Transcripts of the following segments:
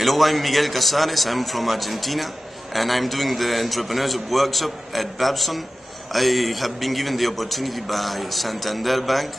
Hello, I'm Miguel Casares. I'm from Argentina, and I'm doing the entrepreneurship workshop at Babson. I have been given the opportunity by Santander Bank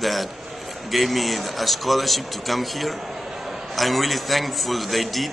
that gave me a scholarship to come here. I'm really thankful they did.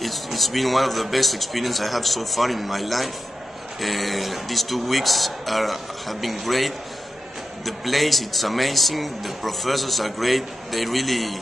It's, it's been one of the best experiences I have so far in my life. Uh, these two weeks are, have been great. The place, it's amazing. The professors are great. They really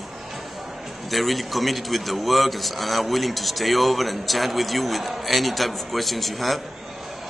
they're really committed with the work and are willing to stay over and chat with you with any type of questions you have.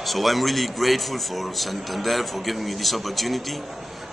So I'm really grateful for Santander for giving me this opportunity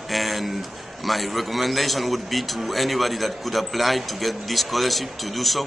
and my recommendation would be to anybody that could apply to get this scholarship to do so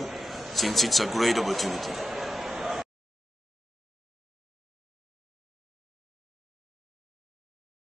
since it's a great opportunity.